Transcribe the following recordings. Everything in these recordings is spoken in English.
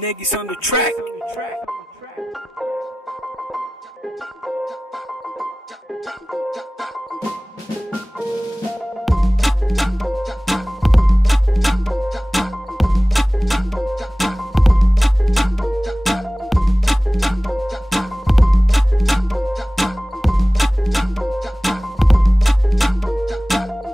Niggas on the track.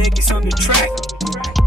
Niggas on the track.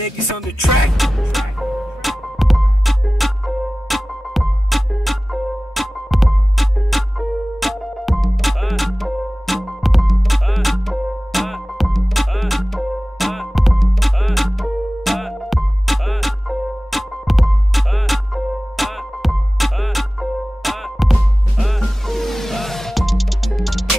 Niggas on the track.